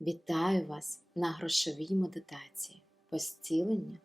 Вітаю вас на грошовій медитації по зціленню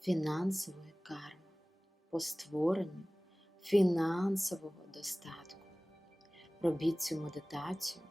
фінансової карми, по створенню фінансового достатку. Робіть цю медитацію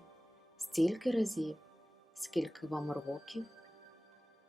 стільки разів, скільки вам років,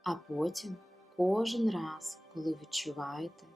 а потім кожен раз, коли відчуваєте,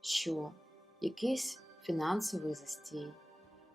що якийсь фінансовий застій,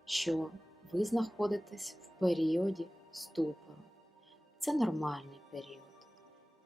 що ви знаходитесь в періоді ступору. Це нормальний період.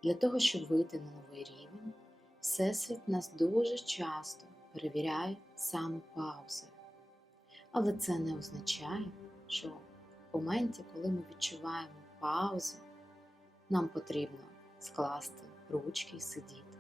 Для того, щоб вийти на новий рівень, Всесвіт нас дуже часто перевіряє саме паузою. Але це не означає, що в моменті, коли ми відчуваємо паузу, нам потрібно скласти ручки і сидіти.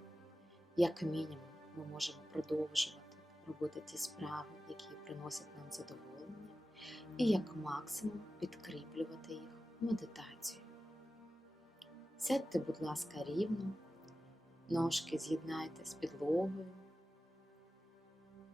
Як мінімум, ми можемо продовжувати робити ті справи, які приносять нам задоволення, і як максимум підкріплювати їх медитацією. Сядьте, будь ласка, рівно, ножки з'єднайте з підлогою,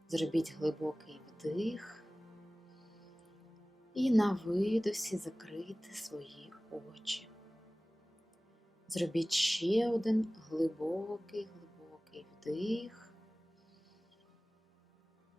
зробіть глибокий вдих і на видосі закрийте свої очі. Зробіть ще один глибокий, глибокий вдих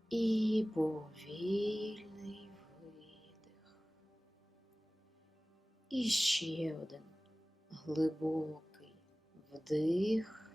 і повільний видих. І ще один глибокий вдих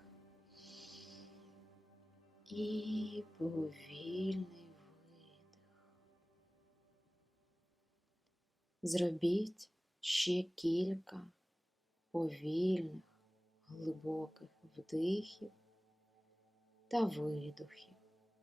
і повільний видих. Зробіть ще кілька повільних, глибоких вдихів та видохів,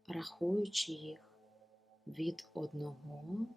рахуючи їх від одного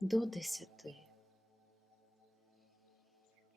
до десяти.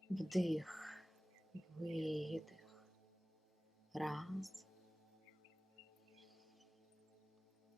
Вдих, видих. Раз.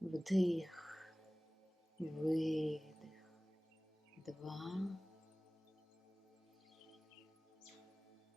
Вдих, видих. Два.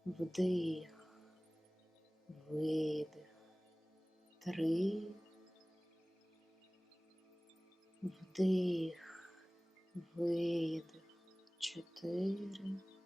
Вдих, видих. Три. Вдих, видих. Чотири.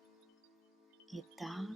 І так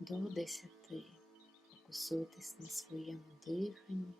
до десяти. Фокусуйтесь на своєму диханні,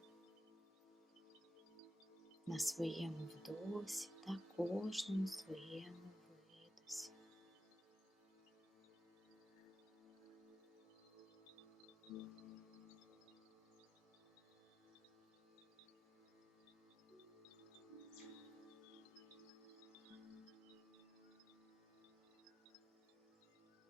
на своєму вдосі та кожному своєму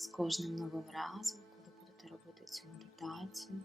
З кожним новим разом, коли будете робити цю медитацію,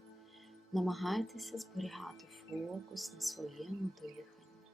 намагайтеся зберігати фокус на своєму диханні.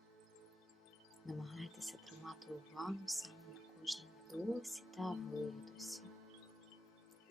Намагайтеся тримати увагу саме на кожному вдосі та видосі.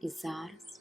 І зараз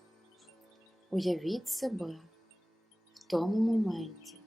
уявіть себе в тому моменті,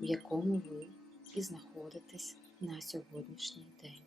в якому ви і знаходитесь на сьогоднішній день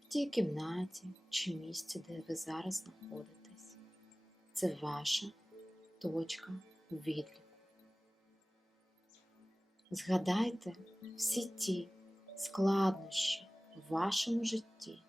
в тій кімнаті чи місці, де ви зараз знаходитесь. Це ваша точка відліку. Згадайте всі ті складнощі в вашому житті,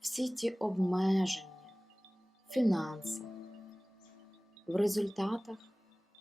всі ті обмеження в фінансах, в результатах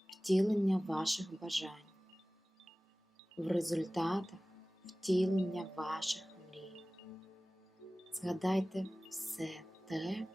втілення ваших бажань, в результатах втілення ваших мрій. Згадайте все те,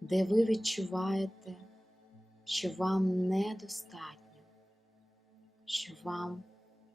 де ви відчуваєте, що вам недостатньо, що вам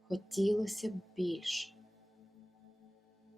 хотілося б більше,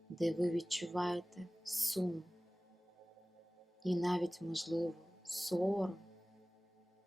де ви відчуваєте сум і навіть, можливо, сором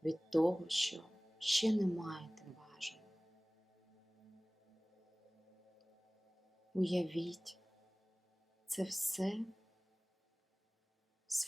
від того, що ще не маєте бажання. Уявіть це все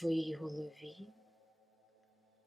своїй голові,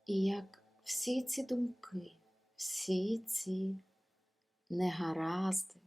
і як всі ці думки, всі ці негаразди,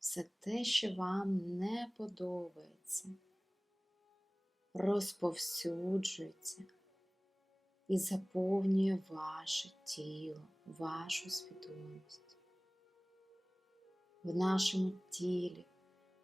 все те, що вам не подобається, розповсюджується і заповнює ваше тіло, вашу свідомість. В нашому тілі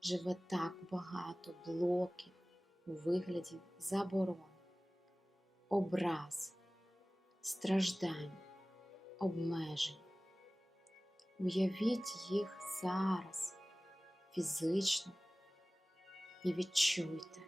живе так багато блоків у вигляді заборон, образ, страждань, обмежень. Уявіть їх зараз фізично і відчуйте.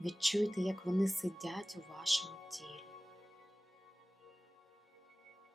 Відчуйте, як вони сидять у вашому тілі.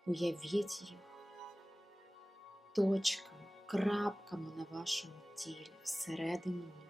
Уявіть їх точками, крапками на вашому тілі всередині нього.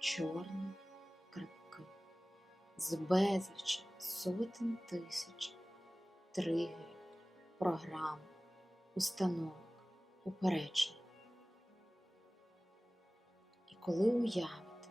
Крапки з безлічі сотень тисяч тригерів, програм, установок, упереджень. І коли уявите,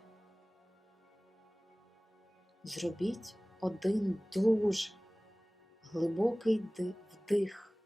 зробіть один дуже глибокий вдих,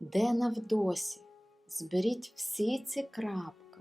де навдосі зберіть всі ці крапки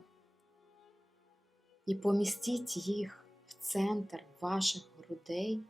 і помістіть їх в центр ваших грудей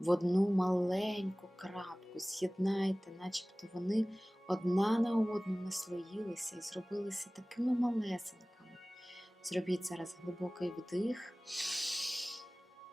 в одну маленьку крапку, з'єднайте, начебто вони одна на одну наслоїлися і зробилися такими малесенькими. Зробіть зараз глибокий вдих.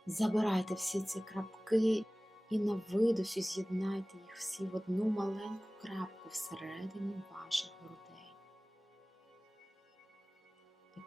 Забирайте всі ці крапки і на видосі з'єднайте їх всі в одну маленьку крапку всередині ваших грудей.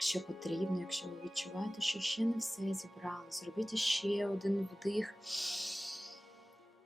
Якщо потрібно, якщо ви відчуваєте, що ще не все зібрали, зробіть ще один вдих.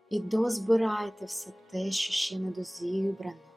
І дозбирайте все те, що ще не дозібрано,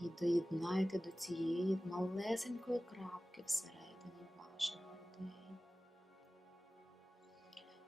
і доєднайте до цієї малесенької крапки всередині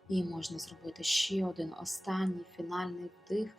І можна зробити ще один останній фінальний вдих,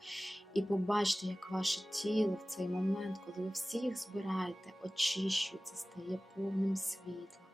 і побачите, як ваше тіло в цей момент, коли ви всіх збираєте, очищується, стає повним світла,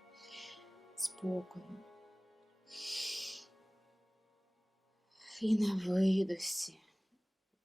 спокою. І на видосі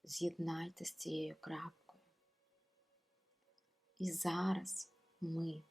з'єднайте з цією крапкою. І зараз ми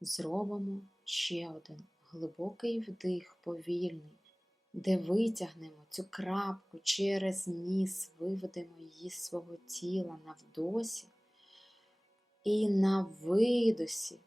зробимо ще один глибокий вдих, повільний, де витягнемо цю крапку через ніс, виведемо її з свого тіла на вдосі. І на видосі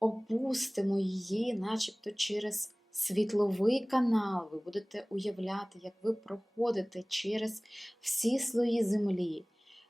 опустимо її, начебто через світловий канал. Ви будете уявляти, як ви проходите через всі слої землі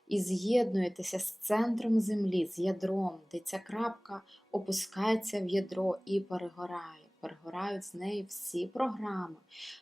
і з'єднуєтеся з центром землі, з ядром, де ця крапка опускається в ядро і перегорає. Перегорають з нею всі програми,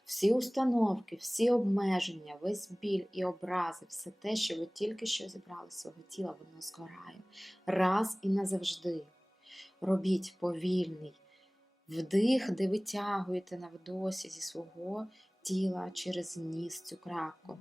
всі установки, всі обмеження, весь біль і образи, все те, що ви тільки що зібрали з свого тіла, воно згорає. Раз і назавжди. Робіть повільний вдих, де витягуєте навдосі зі свого тіла через ніс цю крапку.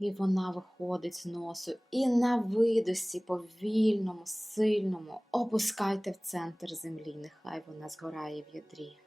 І вона виходить з носу. І на видосі повільному, сильному опускайте в центр землі. Нехай вона згорає в ядрі.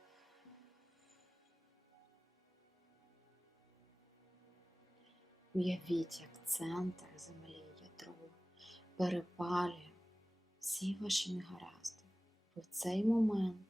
Уявіть, як центр землі, ядро перепалює всі ваші негаразди. Ви в цей момент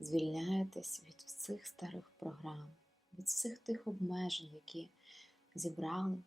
звільняєтесь від всіх старих програм, від всіх тих обмежень, які зібрали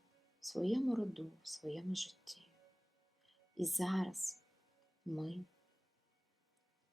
своєму роду, в своєму житті. І зараз ми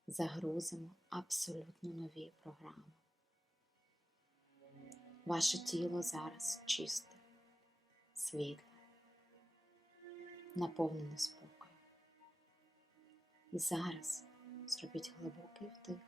загрузимо абсолютно нові програми. Ваше тіло зараз чисте, світле, наповнене спокоєм. І зараз зробіть глибокий вдих.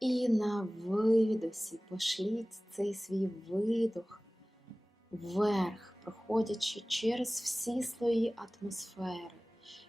І на видосі пошліть цей свій видох вверх, проходячи через всі слої атмосфери,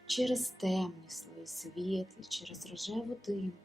через темні слої світлі, через рожеву димку.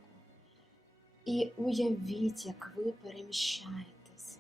І уявіть, як ви переміщаєтесь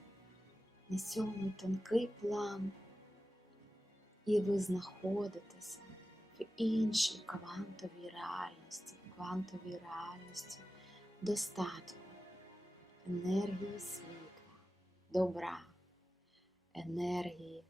на сьомий тонкий план, і ви знаходитеся в іншій квантовій реальності, квантовій реальності достатку, енергії світла, добра, енергії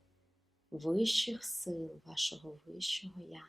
вищих сил вашого вищого я.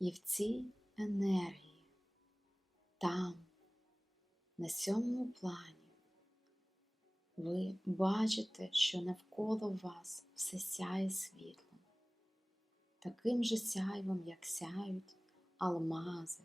І в цій енергії там, на сьомому плані, ви бачите, що навколо вас все сяє світлом, таким же сяйвом, як сяють алмази,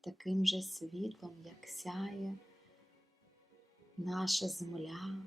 таким же світлом, як сяє наша земля,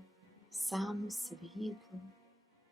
саме світло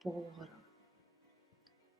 пору.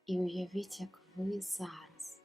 І уявіть, як ви зараз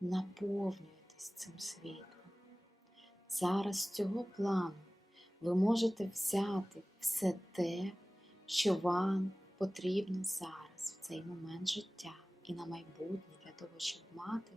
наповнюєтесь цим світлом. Зараз з цього плану ви можете взяти все те, що вам потрібно зараз, в цей момент життя і на майбутнє, для того, щоб мати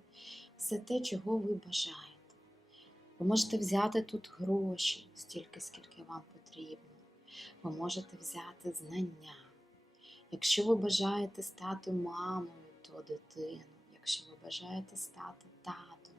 все те, чого ви бажаєте. Ви можете взяти тут гроші, стільки, скільки вам потрібно. Ви можете взяти знання. Якщо ви бажаєте стати мамою, то дитину. Якщо ви бажаєте стати татом,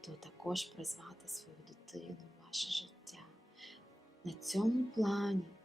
то також призвати свою дитину в ваше життя. На цьому плані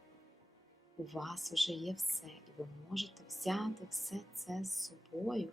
у вас вже є все, і ви можете взяти все це з собою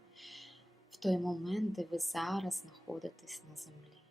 в той момент, де ви зараз знаходитесь на землі.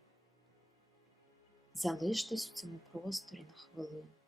Залиштесь в цьому просторі на хвилинку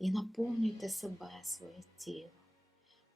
і наповнюйте себе, своє тіло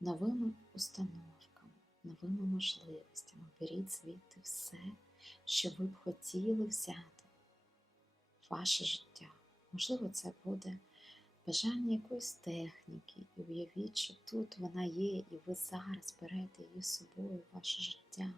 новими установками, новими можливостями. Беріть звідти все, що ви б хотіли взяти в ваше життя. Можливо, це буде бажання якоїсь техніки, і уявіть, що тут вона є, і ви зараз берете її з собою в ваше життя.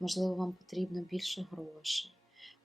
Можливо, вам потрібно більше грошей.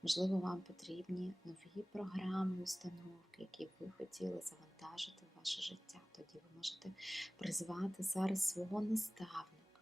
Можливо, вам потрібні нові програми, установки, які б ви хотіли завантажити в ваше життя. Тоді ви можете призвати зараз свого наставника,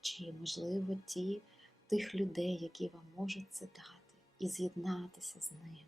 чи, можливо, ті, тих людей, які вам можуть це дати, і з'єднатися з ними.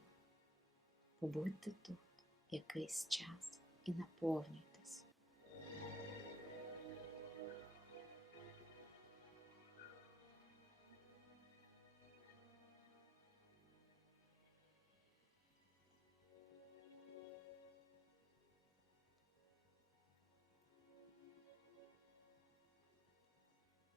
Побудьте тут якийсь час і наповнюйтесь.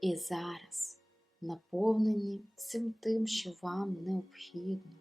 І зараз наповнені всім тим, що вам необхідно.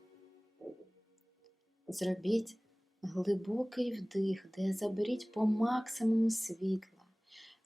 Зробіть глибокий вдих, де заберіть по максимуму світла,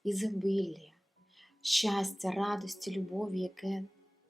ізобілля, щастя, радості, любові, яке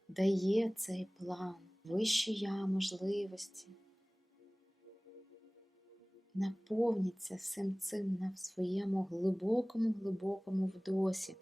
дає цей план, вищі я можливості. Наповніться всім цим на своєму глибокому, глибокому вдосі.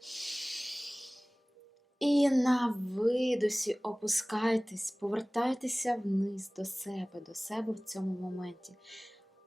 І на видосі опускайтесь, повертайтеся вниз до себе, до себе в цьому моменті.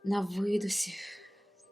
На видосі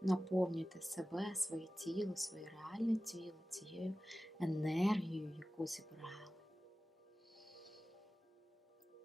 наповнюйте себе, своє тіло, своє реальне тіло, цією енергією, яку зібрали.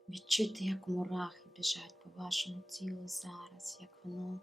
Відчуйте, як мурахи біжать по вашому тілу зараз, як воно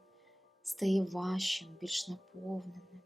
стає важчим, більш наповненим,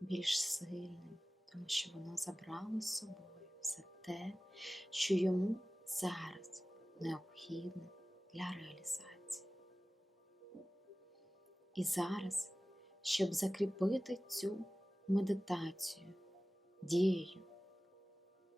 більш сильним тому що воно забрало з собою все те, що йому зараз необхідне для реалізації. І зараз, щоб закріпити цю медитацію дією,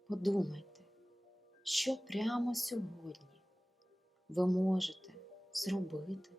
подумайте, що прямо сьогодні ви можете зробити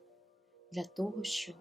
для того, щоб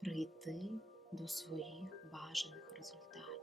прийти до своїх бажаних результатів.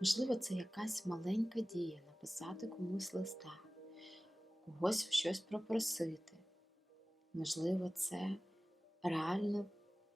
Можливо, це якась маленька дія написати комусь листа, когось щось попросити. Можливо, це реально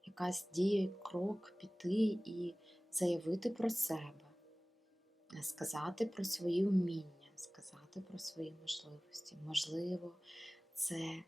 якась дія, крок піти і заявити про себе, сказати про свої вміння, сказати про свої можливості. Можливо, це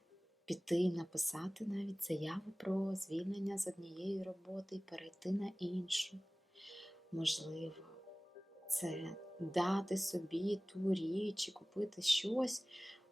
піти написати навіть заяву про звільнення з однієї роботи і перейти на іншу. Можливо, це дати собі ту річ і купити щось,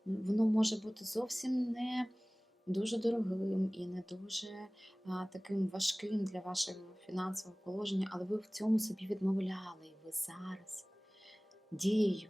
воно може бути зовсім не дуже дорогим і не дуже а, таким важким для вашого фінансового положення, але ви в цьому собі відмовляли, і ви зараз дією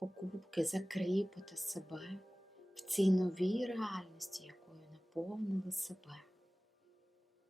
покупки закріпите себе в цій новій реальності, якою наповнили себе,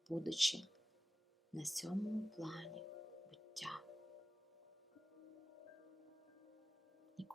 будучи на сьомому плані буття.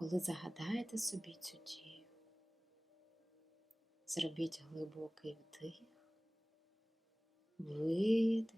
Коли загадаєте собі цю дію, зробіть глибокий вдих, видих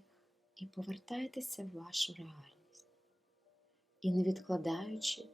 і повертайтеся в вашу реальність. І не відкладаючи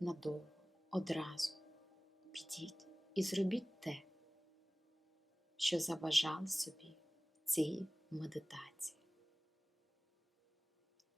надовго, одразу підіть і зробіть те, що забажали собі цій медитації.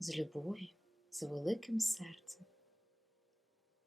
З любов'ю, з великим серцем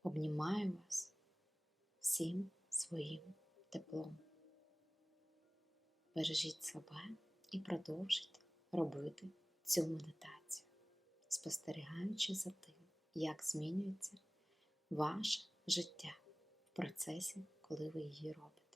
обнімаю вас всім своїм теплом. Бережіть себе і продовжуйте робити цю медитацію, спостерігаючи за тим, як змінюється ваше життя в процесі, коли ви її робите.